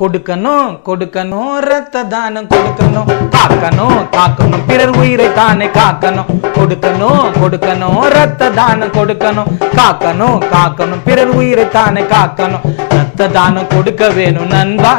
கொடுக்கணும் கொடுக்கணும் ரத்த தானம் கொடுக்கணும். காக்கணும் காக்கணும் பிறர் உயிரை தானே காக்கணும். கொடுக்கணும் கொடுக்கணும் ரத்த தானம் கொடுக்கணும். காக்கணும் காக்கணும் பிறர் உயிரை தானே காக்கணும். ரத்த தானம் கொடுக்க வேணும் நண்பா.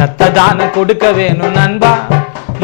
ரத்த தானம் கொடுக்க வேணும் நண்பா.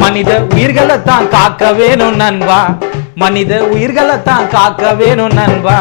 மனித உயிர்களை தான் காக்க வேணும் நண்பா. மனித உயிர்களை தான் காக்க வேணும் நண்பா.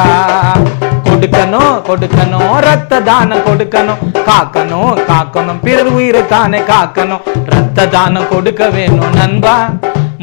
கொடுக்கணும் கொடுக்கணும் ரத்த தானம் கொடுக்கணும். காக்கணும் காக்கணும். பிறர் உயிரை தானே காக்கணும். ரத்த தானம் கொடுக்க வேணும் நண்பா.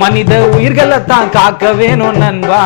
மனித உயிர்களை தான் காக்க வேணும் நண்பா.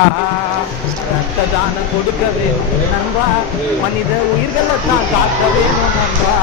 ரத்த தானம் கொடுக்க வேணும் நண்பா. மனித உயிர்களை தான் காக்க வேணும் நண்பா.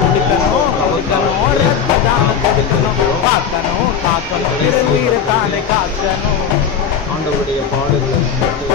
கொடுக்கணும் கொடுக்கணும். ரத்த தானம் கொடுக்கணும். காக்கணும் காக்கணும் பிறர் உயிரை தானே காக்கணும். ஆண்டவருடைய பாடல்கள்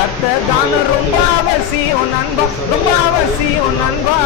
ரத்த தானம் ரொம்ப அவசியம் நண்பா. ரொம்ப அவசியம் நண்பா.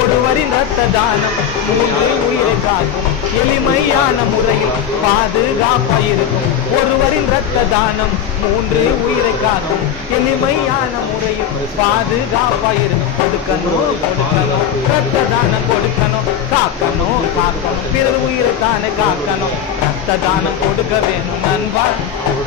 ஒருவரின் ரத்த தானம் மூன்று உயிரை காக்கும் எளிமையான முறையில் பாதுகாப்பா இருக்கும் ஒருவரின் ரத்த தானம் மூன்று உயிரை காக்கும் எளிமையான முறையில் பாதுகாப்பா இருக்கும் கொடுக்கணும் கொடுக்கணும். ரத்த தானம் கொடுக்கணும் காக்கணும் காக்கணும். பிறர் உயிரை தானே காக்கணும். ரத்த தானம் கொடுக்க வேணும் நண்பா.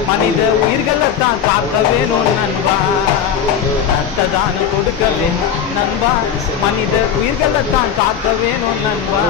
மனித உயிர்களை தான் காக்க வேணும் நண்பா. ரத்த தானம் கொடுக்க வேணும் நண்பா. மனித உயிர்களை தான் காக்க வேணும் நண்பா.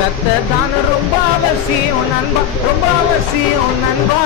ரத்த தானம் ரொம்ப அவசியம் நண்பா. ரொம்ப அவசியம் நண்பா.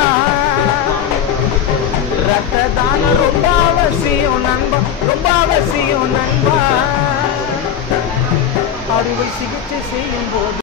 ரத்த தானம் ரொம்ப அவசியம் நண்பா. ரொம்ப அவசியம் நண்பா. அறுவை சிகிச்சை செய்யும் போது